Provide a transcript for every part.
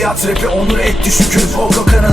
edebiyat rapi onur etti şükür. O kokan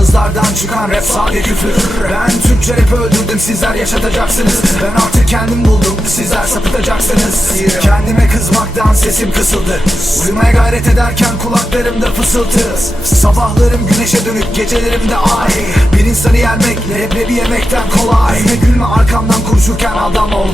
çıkan rap sade küfür. Ben Türkçe rapi öldürdüm sizler yaşatacaksınız. Ben artık kendim buldum sizler sapıtacaksınız. Kendime kızmaktan sesim kısıldı. Uyumaya gayret ederken kulaklarımda fısıltı. Sabahlarım güneşe dönük gecelerimde ay. Bir insanı yenmek leblebi yemekten kolay. Ne gülme arkamdan konuşurken adam ol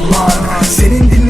Senin masum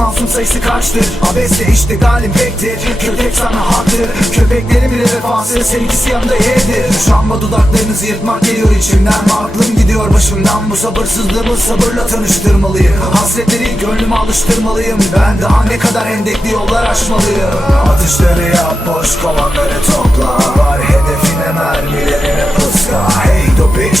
sayısı kaçtır? Abesle işte galim pektir Köpek sana haktır Köpeklerin bile vefası Seninkisi yanında yedir Muşamba dudaklarınızı yırtmak geliyor içimden Aklım gidiyor. Başımdan Bu sabırsızlığımı sabırla tanıştırmalıyım. Hasretleri gönlüme alıştırmalıyım. Ben daha ne kadar endekli yollar aşmalıyım Atışları yap boş kovanları topla. Var hedefine mermilerine puska Hey do bitch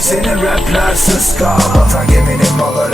senin rapler sıska. Vatan geminin malları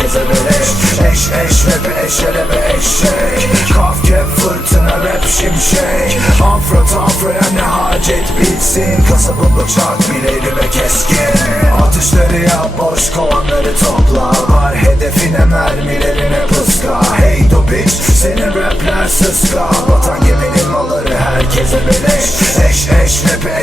herkese beleş Eş eş rap eşele ve eşek. Kaf fırtına rap şimşek. Afro tafraya ne hacet bilsin. Kasabın bıçak bileğli ve keskin Atışları yap boş kovanları topla. Var hedefine mermilerine pıska. Hey do bitch senin rapler sıska. Vatan geminin malları herkese beleş. Eş eş rap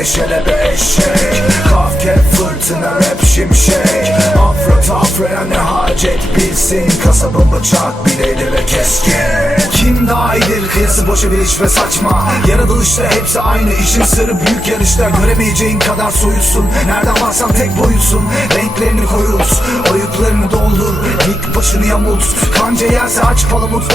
eşele ve eşek Kaf kep fırtına rap şimşek. Afro tafraya ne hacet? Bilsin Kasabın bıçak bileğli ve keskin Kim daha iyidir kıyası boşa bir iş ve saçma. Yaratılışta hepsi aynı işin sırrı. Büyük yarışta Göremeyeceğin kadar soyutsun. Nereden baksan tek boyutsun. Renklerini koyult Oyuklarını doldur. Dik başını yamult. Kanca yerse aç palamut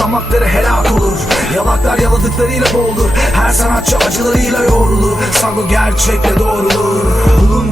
Damakları helak olur. Yalaklar yaladıklarıyla boğulur. Her sanatçı acılarıyla yoğrulur. Sago gerçekle doğrulur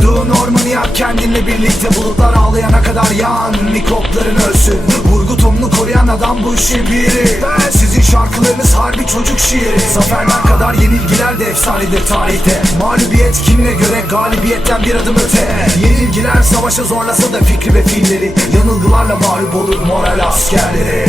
Bulunduğun ormanı yak kendinle birlikte Bulutlar ağlayana kadar yan Mikropların ölsün. Vurgu tonunu koruyan adam bu işin biri. Sizin şarkılarınız harbi çocuk şiiri. Zaferler kadar yenilgiler de efsanedir tarihte. Mağlubiyet kimine göre galibiyetten bir adım öte. Yenilgiler savaşa zorlasa da fikri ve fiilleri Yanılgılarla mağlup olur moral askerleri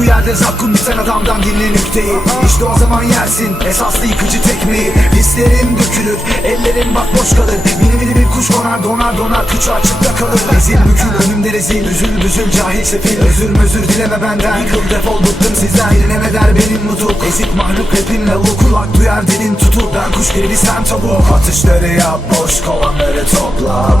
Yerde zakkum? Biten adamdan dinle nükteyi İşte o zaman yersin esaslı yıkıcı tekmeyi. Hislerin dökülür ellerin bak boş kalır. Mini mini bir kuş konar donar donar kıçı açıkta kalır. Ezil bükül önümde rezil üzül büzül cahil sefil. Özür mözür dileme benden. Yıkıl defol bıktım sizden. Birine ne der benim nutuk Ezik mahluk rapinle lavuk Kulak duyar dilin tutuk Ben kuş gibi sen tavuk. Atışları yap boş kovanları topla.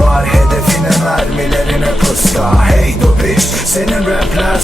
Var hedefine mermilerine pıska. Hey do bitch senin rapler